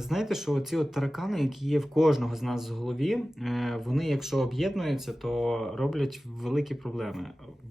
знаєте, що ці от таракани, які є в кожного з нас в голові, е, вони, якщо об'єднуються, то роблять великі проблеми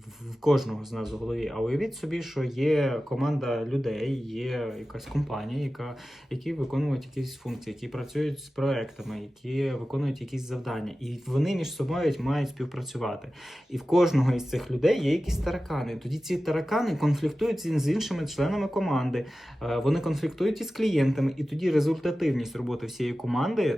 в- кожного з нас в голові. А уявіть собі, що є команда людей, є якась компанія, яка, які виконують якісь функції, які працюють з проектами, які виконують якісь завдання, і вони між собою мають співпрацювати. І в кожного із цих людей є якісь таракани. Тоді ці таракани конфліктують з іншими членами команди. Е, Вони конфліктують із клієнтами, і тоді результативність роботи всієї команди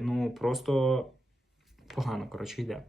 ну просто погано коротше йде.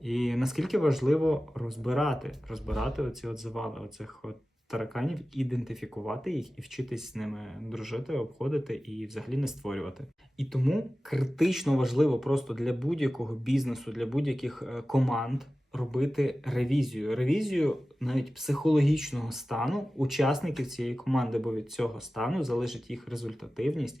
І наскільки важливо розбирати, розбирати оці от завали, оцих от тараканів, ідентифікувати їх і вчитись з ними дружити, обходити і взагалі не створювати. І тому критично важливо просто для будь-якого бізнесу, для будь-яких е, команд робити ревізію. Ревізію навіть психологічного стану учасників цієї команди, бо від цього стану залежить їх результативність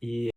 і